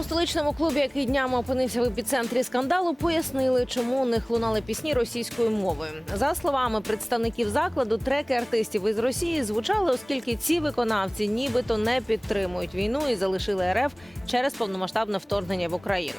У столичному клубі, який днями опинився в епіцентрі скандалу, пояснили, чому у них лунали пісні російською мовою. За словами представників закладу, треки артистів із Росії звучали, оскільки ці виконавці нібито не підтримують війну і залишили РФ через повномасштабне вторгнення в Україну.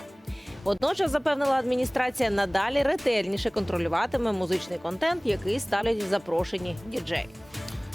Водночас запевнила адміністрація надалі ретельніше контролюватиме музичний контент, який ставлять запрошені діджеї.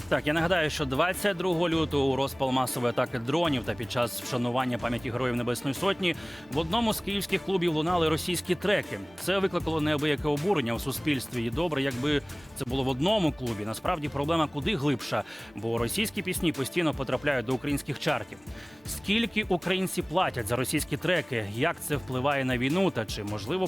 Так, я нагадаю, що 22 лютого у розпал масової атаки дронів та під час вшанування пам'яті героїв Небесної Сотні в одному з київських клубів лунали російські треки. Це викликало неабияке обурення у суспільстві. І добре, якби це було в одному клубі. Насправді проблема куди глибша, бо російські пісні постійно потрапляють до українських чартів. Скільки українці платять за російські треки? Як це впливає на війну? Та чи можливо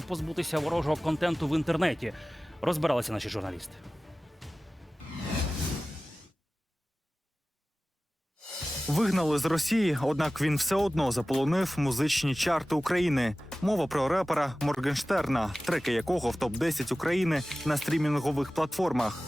позбутися ворожого контенту в інтернеті? Розбиралися наші журналісти. Вигнали з Росії, однак він все одно заполонив музичні чарти України. Мова про репера Моргенштерна, треки якого в топ 10 України на стрімінгових платформах.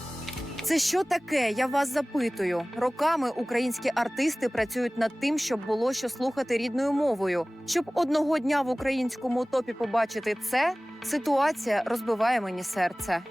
Це що таке? Я вас запитую. Роками українські артисти працюють над тим, щоб було що слухати рідною мовою. Щоб одного дня в українському топі побачити це, ситуація розбиває мені серце.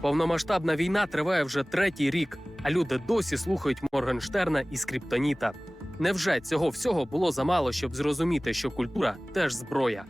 Повномасштабна війна триває вже третій рік, а люди досі слухають Моргенштерна і Скриптоніта. Невже цього всього було замало, щоб зрозуміти, що культура теж зброя?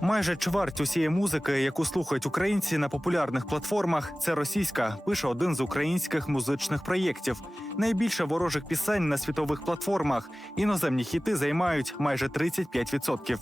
Майже чверть усієї музики, яку слухають українці на популярних платформах, це російська. Пише один з українських музичних проєктів. Найбільше ворожих пісень на світових платформах. Іноземні хіти займають майже 35%.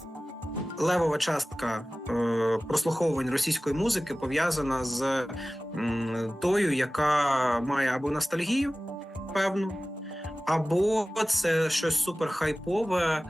левова частка е, прослуховувань російської музики пов'язана з м, тою, яка має або ностальгію, певну, або це щось супер хайпове,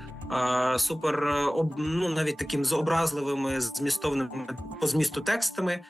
супер е, ну, навіть таким з образливими змістовними по змісту текстами.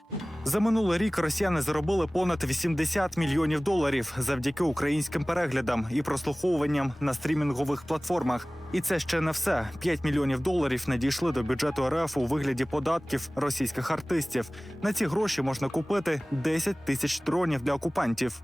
За минулий рік росіяни заробили понад 80 мільйонів доларів завдяки українським переглядам і прослуховуванням на стрімінгових платформах. І це ще не все. 5 мільйонів доларів надійшли до бюджету РФ у вигляді податків російських артистів. На ці гроші можна купити 10 тисяч дронів для окупантів.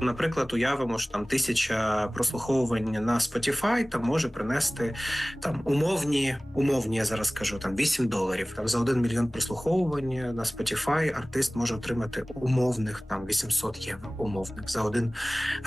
Наприклад, уявимо, що там тисяча прослуховувань на Spotify там може принести там умовні, умовні, я зараз кажу, там 8 доларів. Там за 1 мільйон прослуховувань на Spotify артист може отримати умовних там 800 євро. Умовних за 1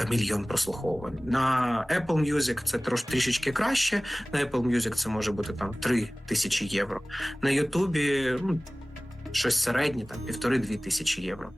мільйон прослуховувань. На Apple Music це трош трішечки краще. На Apple Music це може бути там 3 тисячі євро. На Ютубі ну, щось середнє, там півтори-дві тисячі євро.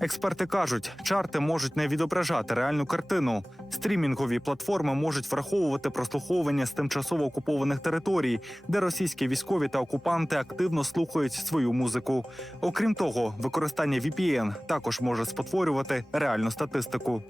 Експерти кажуть, чарти можуть не відображати реальну картину. Стрімінгові платформи можуть враховувати прослуховування з тимчасово окупованих територій, де російські військові та окупанти активно слухають свою музику. Окрім того, використання VPN також може спотворювати реальну статистику.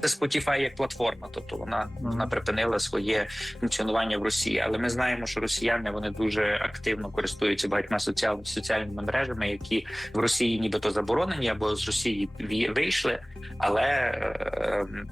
Це Spotify як платформа, тобто вона вона припинила своє функціонування в Росії. Але ми знаємо, що росіяни вони дуже активно користуються багатьма соціал, соціальними мережами, які в Росії нібито заборонені або з Росії вийшли, але, е, ем,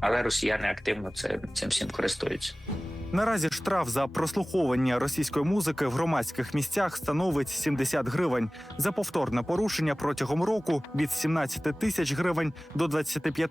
але росіяни активно це, цим всім користуються. Наразі штраф за прослуховування російської музики в громадських місцях становить 70 гривень. За повторне порушення протягом року від 17 тисяч гривень до 25.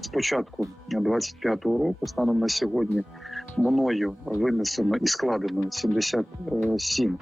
з початку 25-го року, станом на сьогодні, мною винесено і складено 77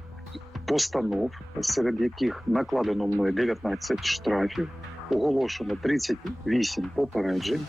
постанов, серед яких накладено мною 19 штрафів, оголошено 38 попереджень.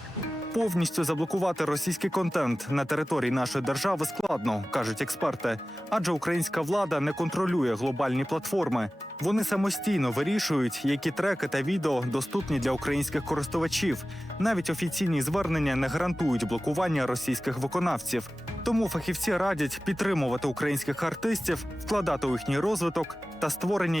Повністю заблокувати російський контент на території нашої держави складно, кажуть експерти. Адже українська влада не контролює глобальні платформи. Вони самостійно вирішують, які треки та відео доступні для українських користувачів. Навіть офіційні звернення не гарантують блокування російських виконавців. Тому фахівці радять підтримувати українських артистів, вкладати у їхній розвиток та створення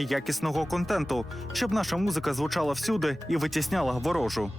якісного контенту, щоб наша музика звучала всюди і витісняла ворожу.